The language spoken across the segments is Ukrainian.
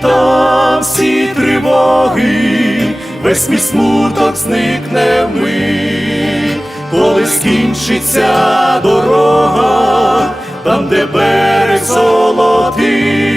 Там всі тривоги, весь мій смуток зникне вмить, коли скінчиться дорога, там, де берег золотий,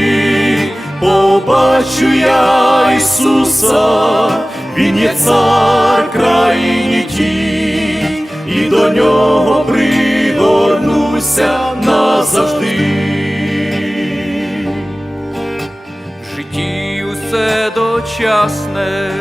побачу я Ісуса, Він є цар країні тій, і до нього пригорнуся усе дочасне,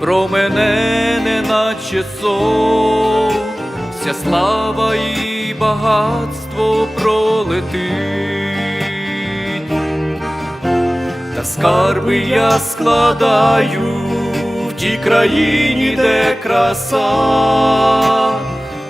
про мене не наче сон, вся слава і багатство пролетить, та скарби я складаю в тій країні, де краса,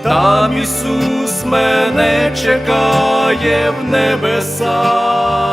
там Ісус мене чекає в небесах.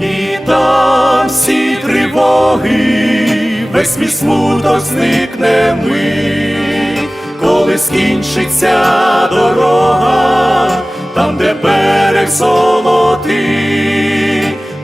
І там всі тривоги, весь мій смуток зникне мить, коли скінчиться дорога, там, де берег золотий,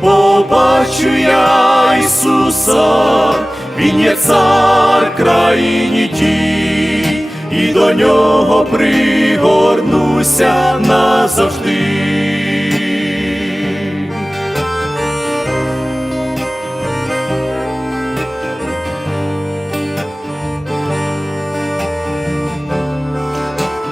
побачу я Ісуса, Він є цар країні тій, і до нього пригорнуся назавжди.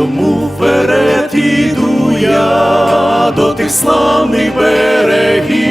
Тому вперед іду я до тих славних берегів,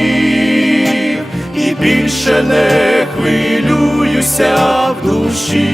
і більше не хвилююся в душі,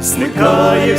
зникає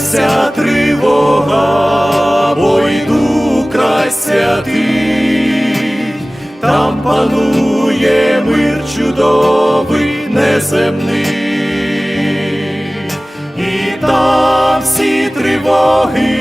тривога, бо йду край святий, там панує мир чудовий, неземний. І там всі тривоги,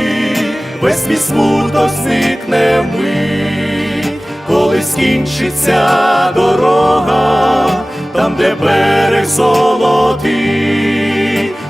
весь мій смуток зникне вмить, коли скінчиться дорога, там, де берег золотий,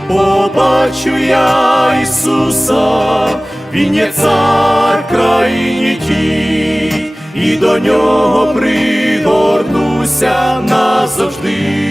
побачу я Ісуса, Він є цар країні тій, і до нього пригорнуся назавжди.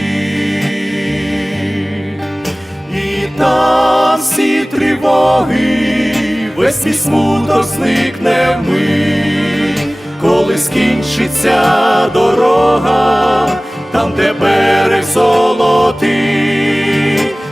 Всі тривоги, весь мій смуток зникне мить, коли скінчиться дорога, там, де берег золотий,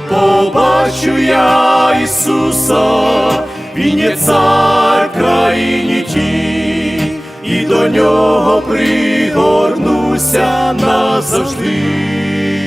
побачу я Ісуса, Він є цар країні тій, і до нього пригорнуся назавжди.